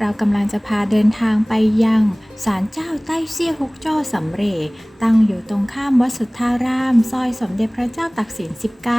เรากำลังจะพาเดินทางไปยังศาลเจ้าใต้เซี่ยฮุกจ้อสำเร็จตั้งอยู่ตรงข้ามวัดสุทธาราม ซอยสมเด็จพระเจ้าตากสิน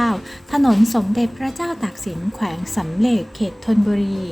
19 ถนนสมเด็จพระเจ้าตากสินแขวงสำเร็จเขตธนบุรี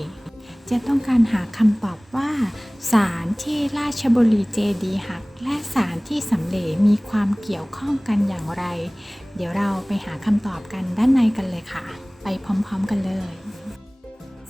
จะต้องการหาคำตอบว่าศาลที่ราชบุรีเจดีหัก และศาลที่สำเร็จมีความเกี่ยวข้องกันอย่างไร เดี๋ยวเราไปหาคำตอบกันด้านในกันเลยค่ะ ไปพร้อมๆกันเลย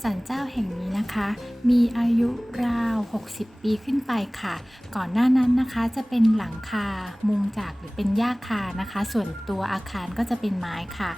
ศาลเจ้าแห่งนี้นะคะ มีอายุราว 60 ปีขึ้นไปค่ะ ก่อนหน้านั้นนะคะจะเป็นหลังคามุงจากหรือเป็นหญ้าคานะคะ ส่วนตัวอาคารก็จะเป็นไม้ค่ะ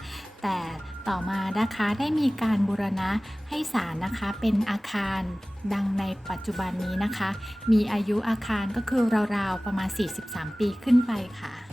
แต่ต่อมานะคะได้มีการบูรณะให้ศาลนะคะเป็นอาคารดังในปัจจุบันนี้นะคะ มีอายุอาคารก็คือราวๆประมาณ 43 ปีขึ้นไปค่ะ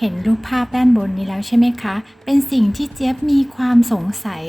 เห็นรูปภาพด้านบนนี้แล้วใช่ไหมคะ เป็นสิ่งที่เจี๊ยบมีความสงสัย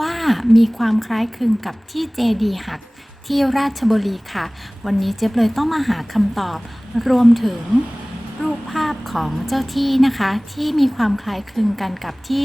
ว่ามีความคล้ายคลึงกับที่เจดีหักที่ราชบุรีค่ะ วันนี้เจี๊ยบเลยต้องมาหาคำตอบ รวมถึงรูปภาพของเจ้าที่นะคะ ที่มีความคล้ายคลึงกันกับที่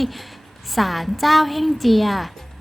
ศาลเจ้าเฮ่งเจีย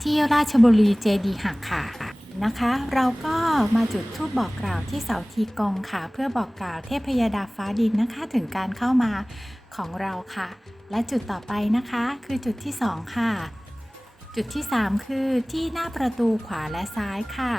ที่ราชบุรีเจดีหักค่ะ นะคะ เราก็มาจุดธูปบอกกล่าวที่เสาทีกงค่ะ เพื่อบอกกล่าวเทพยดาฟ้าดินนะคะ ถึงการเข้ามาของเราค่ะ และจุดต่อไปนะคะ คือจุดที่ 2 ค่ะ จุดที่ 3 คือที่หน้าประตูขวาและซ้ายค่ะ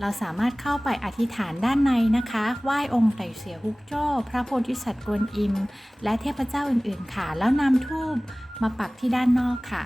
เราสามารถเข้าไปอธิษฐานด้านในนะคะไหว้องค์ไต่เสียฮุกโจ้ พระโพธิสัตว์กวนอิม และเทพเจ้าอื่นๆค่ะ แล้วนำทูบมาปักที่ด้านนอกค่ะ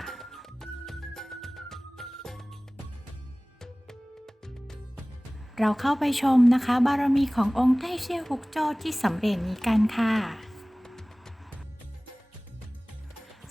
เราเข้าไปชมนะคะ บารมีขององค์ไต้เซี่ยฮุกโจ้ที่สำเร็จนี้กันค่ะ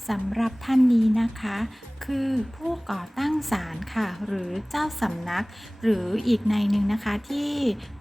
สำหรับท่านนี้นะคะ คือผู้ก่อตั้งศาลค่ะ หรือเจ้าสำนัก หรืออีกในหนึ่งนะคะที่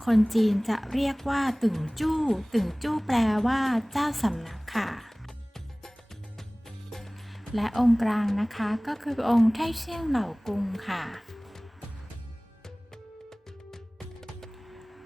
คนจีนจะเรียกว่าตึงจู้ ตึงจู้แปลว่าเจ้าสำนักค่ะ และองค์กลางนะคะก็คือองค์ไทเซี่ยงเหล่ากุงค่ะ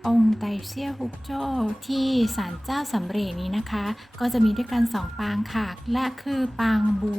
องค์ไตเซี่ยฮุกโจ้ที่ศาลเจ้าสำเร็จนี้นะคะ ก็จะมีด้วยกันสองปางค่ะ และคือปางบู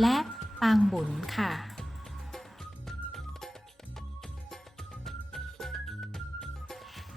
และปางบุญค่ะ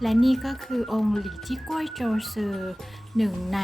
และนี่ก็คือองค์หลีจี้ก้วยโจซือหนึ่งใน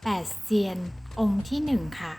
8 เซียนองค์ที่ 1 ค่ะ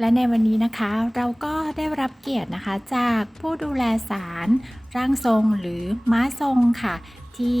และในวันนี้นะคะเราก็ได้รับเกียรตินะคะจากผู้ดูแลศาลร่างทรงหรือม้าทรงค่ะ ที่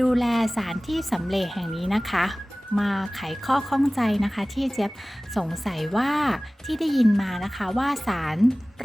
ดูแลศาลที่สำเร็จแห่งนี้นะคะ มาไขข้อข้องใจนะคะ ที่เจี๊ยบสงสัยว่าที่ได้ยินมานะคะว่าศาล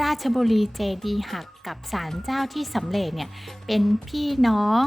ราชบุรีเจดีหักกับศาลเจ้าที่สำเร็จเนี่ยเป็นพี่น้อง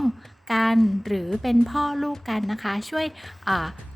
กันหรือเป็นพ่อลูกกันนะคะ ช่วยอ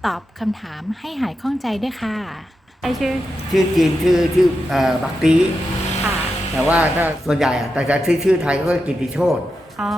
ตอบคำถามให้หายข้องใจด้วยค่ะ ไอชื่อชื่อจีนชื่อชื่อเอ่อบักตีค่ะแต่ว่าถ้าส่วนใหญ่อะแต่จะชื่อชื่อไทยก็กิติโชตอ๋อ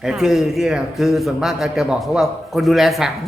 แต่ชื่อที่คือส่วนมากก็จะบอกเขาว่าคนดูแลศาล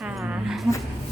ค่ะ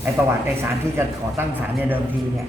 ไอประวัติในศาลที่จะขอตั้งศาลเนี่ยเดิมทีเนี่ย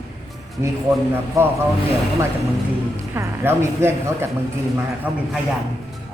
มีคนนะพ่อเขาเนี่ยเขามาจากเมืองจีนค่ะ แล้วมีเพื่อนเขาจากเมืองจีนมาเขามีพยาน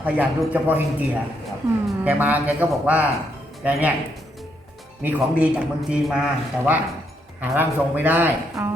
พยานรูปเจ้าพ่อเฮงเจียอืม แกมาแกก็บอกว่าแกเนี่ยมีของดีจากเมืองจีนมา แต่ว่าหาร่างทรงไม่ได้ อ๋อ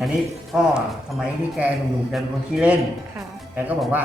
อันนี้พ่อสมัยที่แกหนุ่มๆแกเป็นคนขี้เล่น ค่ะ แกก็บอกว่า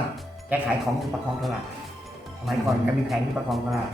แกขายของอยู่ประคองตลาดสมัยก่อนแกมีแผงที่ประคองตลาด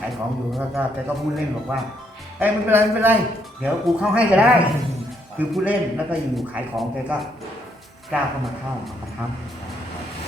ขายของอยู่แล้วก็แกก็พูดเล่นบอกว่า เอ้ยไม่เป็นไรไม่เป็นไร เดี๋ยวกูเข้าให้ก็ได้ คือพูดเล่นแล้วก็อยู่ขายของแกก็กล้าเข้ามาเข้ามาประทับ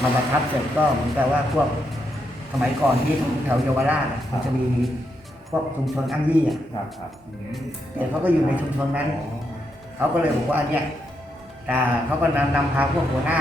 มาประทับเสร็จก็เหมือนกับว่าพวกสมัยก่อนที่แถวเยาวราชอะมันจะมีพ วกชุมชนอั้งยี่อะครับครับเดี๋ยวเขาก็อยู่ในชุมชนนั้น เขาก็เลยบอกว่าเนี่ยอ่าเขาก็นำนำพาพวกหัวหน้า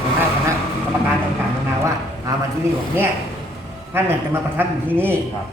หัวหน้าคณะกรรมการต่างๆนานาว่าพามาที่นี่บอกเนี่ยท่านเนี่ยจะมาประทับอยู่ที่นี่ ครับ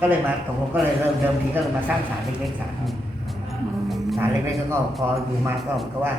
ก็เลยมาตกลงก็เลยเริ่มเดิมทีก็เลยมาสร้างศาลเล็กๆศาลหนึ่งศาลเล็กๆก็พออยู่มาก็เหมือนกับว่า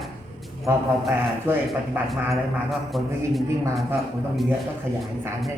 พอพอไปช่วยปฏิบัติมาอะไรมาก็คนก็ยิ่งยิ่งมาก็คนต้องมีเยอะก็ขยายศาลให้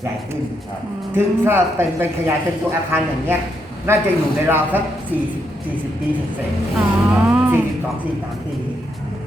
ใหญ่ขึ้นครับถึงถ้าเป็นเป็นขยายเป็นตัวอาคารอย่างเงี้ย น่าจะอยู่ในราวสักสี่สิบสี่สิบปีเสร็จๆอ๋อ สี่สิบสองสี่สามปี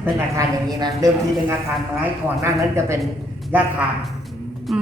เป็นอาคารอย่างนี้นะ เดิมทีเป็นอาคารไม้ก่อนหน้านั้นจะเป็นหญ้าคาอื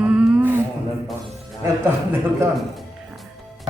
ม โอ้เริ่มต้นเริ่มต้นเริ่มต้น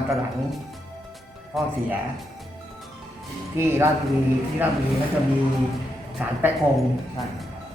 ตอนหลังพ่อเสีย ที่ราชบุรีที่ราชบุรีก็จะมีศาลแปะกงใช่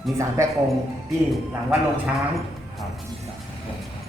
มีศาลแปะกงที่หลังวัดลงช้าง ครับ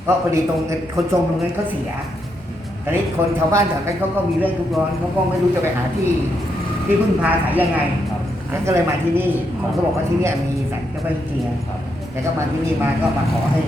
ก็พอดีตรงคนทรงตรงนั้นเขาเสียตอนนี้คนชาวบ้านแถวนั้นเขาก็มีเรื่องทุกร้อนเขาก็ไม่รู้จะไปหาที่ที่พึ่งพาสายยังไงแล้วก็เลยมาที่นี่ผมก็บอกว่าที่นี่มีสันเจ้าพ่อเจียรับแต่ก็มาที่นี่มาก็มาขอให้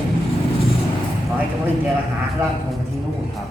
ขอให้เจ้าพ่อเจียหาร่างทรงมาที่นู่นครับ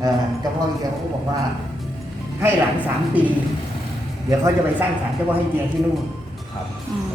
เออเจ้าพ่อเจียเขาก็บอกว่า ให้หลังสามปี เดี๋ยวเขาจะไปสร้างศาลเจ้าพ่อเจียที่นู่น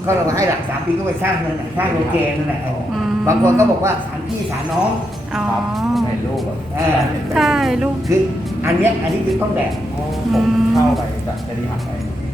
ก็เราให้หลังสามปีก็ไปสร้างนั่นแหละสร้างโรงเจนั่นแหละอืมบางคนก็บอกว่าศาลพี่ศาลน้องอ๋อครับในรูปแบบเออใช่ลูกคืออันเนี้ยอันนี้คือต้นแบบอ๋อผมเข้าไปจะจะดีหักไป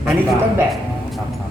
อันนี้คือต้นแบบครับครับ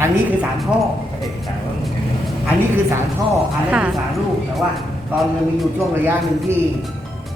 อันนี้คือศาลพ่อพระเอกแต่ว่าเหมือนกันอันนี้คือสารพ่ออันนั้นค่ะคือสารลูกแต่ว่า ตอนมันมีอยู่ช่วงระยะหนึ่งที่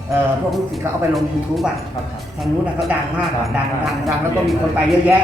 เอ่อพวกลูกศิษย์เขาเอาไปลงยูทูบอะครับครับทางนู้นนะเขาดังมากอะดัดังงดังมากดังแล้วก็มีคนไปเยอะแยะ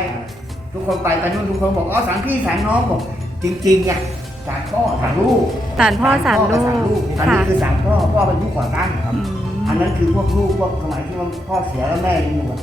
ทุกคนไปไปนู่นทุกคนบอกอ๋อสารพี่สารน้องบอกจริงๆอะสารพ่อสารลูกสารพ่อสารลูสารลูกกอันค่ะนี้คือสารพ่อพ่อเป็นผู้ก่อตั้งครับอืมอันนั้นคือพวกลูกพวกสมัยที่ว่าพ่อเสียแล้วแม่ยังอยู่อะ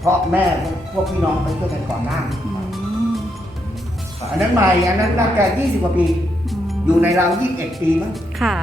เพราะแม่พวกพี่น้องไปช่วยกันก่อตั้งอืมอันนั้นใหม่อันนั้นน่าจะ20กว่าปี อยู่ในราว21 ปีมั้งค่ะ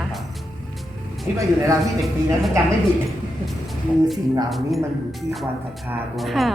นี่มาอยู่ในราวที่เด็กปีนั้นถ้าจำไม่ผิดคือสิ่งเหล่านี้มันอยู่ที่ความศรัทธาตัวเราค่ะ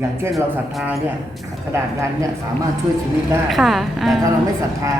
อย่างเช่นเราศรัทธาเนี่ยกระดาษยันเนี่ยสามารถช่วยชีวิตได้ ค่ะแต่ถ้าเราอ่าไม่ศรัทธา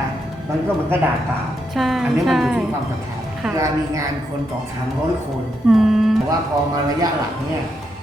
มันก็เหมือนกระดาษเปล่า ใช่อันี้มันใช่ อยู่ที่ความศรัทธาค่ะ เวลามีงานคนสองสามร้อยคน อืม แต่ว่าพอมาระยะหลังเนี่ย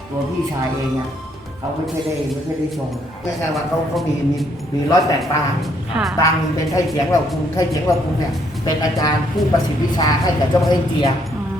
ตัวพี่ชายเองอะ เขาไม่ใช่ได้ไม่ใช่ได้ชงไม่ใช่ว่าเขาเขามีมีมีร้อยแปดปางค่ะ ปางหนึงเป็นไทยเสียงเราคุณไทยเสียงเราคุณเนี่ยเป็นอาจารย์ผู้ประสิทธิวิชาให้กับเจ้าพระเจียอืม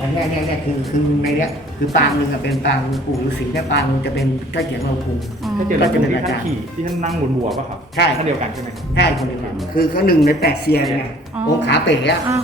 อันเนี้ยเนี่ยเนี่ยคือคือในเนี้ยคือปางหนึ่งอะเป็นปางปู่ฤาษีเนี่ยปางหนึงจะเป็นใกล้เคียงเราครูอืมถ้าเจอเราจะเป็นที่ท่านขี่ที่ท่านนั่งบนบัวป่ะครับใช่ ท่านเดียวกันใช่ไหม ใช่คนเดียวกันคือเขาหนึ่งในแปดเซียนไงอ๋อ องค์ขาเป๋อะอ้าว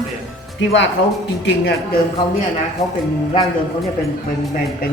ที่ว่าเขาจริงๆเนี่ยเดิมเขาเนี่ยนะเขาเป็นร่างเดิมเขาเนี่ยเป็นเป็นเป็นเป็น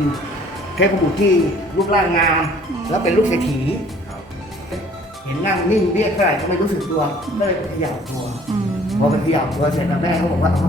เทพบุตรที่รูปร่างงาม แล้วเป็นลูกเศรษฐีครับเห็นนั่งนิ่งเรียกเท่าไหร่ก็ไม่รู้สึกตัวก็เลยไปเขย่าตัวอืมพอไปเขย่าตัวเสร็จแล้วแม่เขาบอกว่าเอา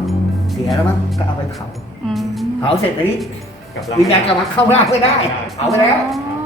เสียแล้วมั้งก็เอาไปเผาอืมเผาเสร็จตอนนี้กับวิญญาณกลับมาเข้าร่างไม่ได้เผาไปแล้วอ๋อ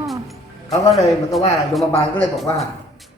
เขาก็เลยเหมันก็ว่าโยมบาลก็เลยบอกว่า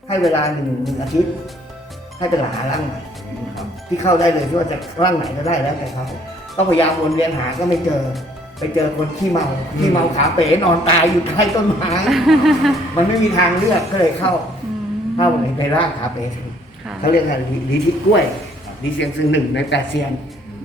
ให้เวลาหนึ่งหนึ่งอาทิตย์ให้ไปหาร่างใหม่ ครับที่เข้าได้เลยที่ว่าจะร่างไหนก็ได้แล้วแต่เขาก็พยายามวนเวียนหาก็ไม่เจอ ไปเจอคนขี้เมาขี้เมาขาเป๋นอนตายอยู่ใต้ต้นไม้มันไม่มีทางเลือกก็เลยเข้าอืมเข้าในในร่างขาเป๋ค่ะเขาเรียกกันลีทิศกล้วยลีเซียงซึ่งหนึ่งในแปดเซียน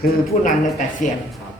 คือผู้นำในแปดเซียนครับ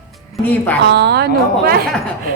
นี่ไปอ๋อหนูเขาบอกว่า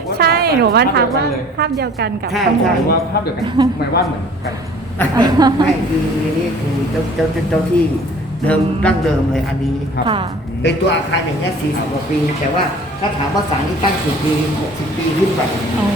ว่าใช่หนูว่าทักว่าเลยภาพเดียวกันกับใช่ต้องบใช่อกเลยว่าภาพเดียวกันหมายว่าเหมือนกันไม่คือนี่คือเจ้าเจ้าเจ้าเจ้าที่ เดิมดั้งเดิมเลยอันนี้ครับ ค่ะ เป็นตัวอาคารอย่างเงี้ยสี่สิบกว่าปี แต่ว่าถ้าถามว่าศาลที่ตั้งกี่ปีหกสิบปีขึ้นไปอ๋อ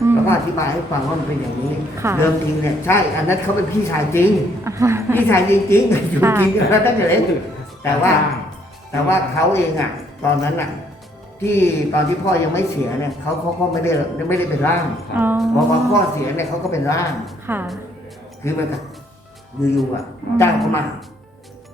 อืม แล้วก็อธิบายให้ฟังว่ามันเป็นอย่างนี้ ค่ะ เดิมจริงเนี่ยใช่ อันนั้นเขาเป็นพี่ชายจริง ค่ะ พี่ชายจริงๆอยู่ค่ะจริงแล้วตั้งแต่เล็กแต่ว่าสร้งแต่ว่าเขาเองอะ ตอนนั้นอะ ที่ตอนที่พ่อยังไม่เสียเนี่ยเขาเขาก็ไม่ได้ไม่ได้เป็นร่างอ๋อพอพอพ่อเสียเนี่ยเขาก็เป็นร่าง ค่ะ คือเหมือนกับ อยู่ๆอะอืมจ้างเขามา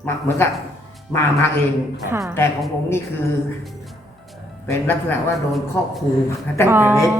มาเหมือนกับมามาเอง ค่ะแต่ของผมนี่คือ เป็นลักษณะว่าโดนครอบครูตั้งแต่เล็ก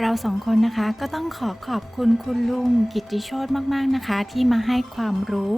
เราสองคนนะคะก็ต้องขอขอบคุณคุณลุงกิตติโชตมากๆนะคะ ที่มาให้ความรู้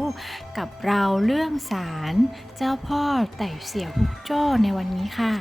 กับเราเรื่องสารเจ้าพ่อแต่เสี่ยวฮุกโจ้ในวันนี้ค่ะ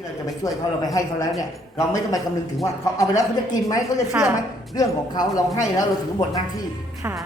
ที่เราจะไปช่วยเขาเราไปให้เขาแล้วเนี่ย เราไม่ต้องไปคำนึงถึงว่าเขาเอาไปแล้วเขาจะกินไหมเขาจะเชื่อไหมเรื่องของเขาเราให้แล้วเราถือบทหน้าที่ค่ะ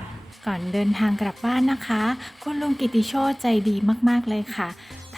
ก่อนเดินทางกลับบ้านนะคะ คุณลุงกิติโชตใจดีมาก ๆ เลยค่ะ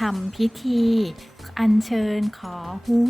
ทำพิธีอัญเชิญขอฮู้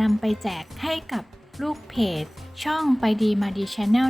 นำไปแจกให้กับลูกเพจ ช่องไปดีมาดีชแนล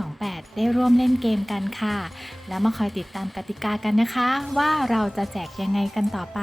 1928 ได้ร่วมเล่นเกมกันค่ะ แล้วมาคอยติดตามกติกากันนะคะ ว่าเราจะแจกยังไงกันต่อไป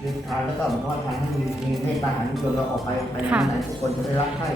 คือทานแล้วก็เหมือนกับว่าทานให้มีมีเมตตาหานิยมเราออกไปไปไหนค่ะไหนทุกคนจะได้รักให้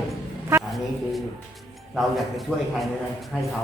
อันนี้คือเราอยากจะช่วยใครเลยให้เขา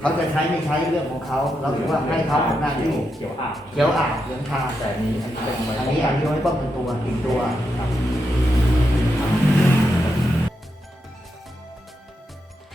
เขาจะใช้ไม่ใช้เรื่องของเขาเราถือว่าให้เขาทำหน้าที่เกี่ยวอาบเขียวอาบเหลืองทาแต่อันนี้อันนี้เป็นไว้อันนี้อันนี้ไว้ป้องกันตัวติดตัวท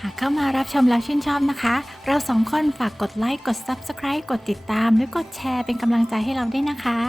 หากเข้ามารับชมแล้วชื่นชอบนะคะ เราสองคนฝากกดไลค์กด Subscribe กดติดตาม และกดแชร์เป็นกำลังใจให้เราด้วยนะคะ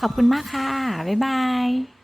ขอบคุณมากค่ะ บ๊ายบาย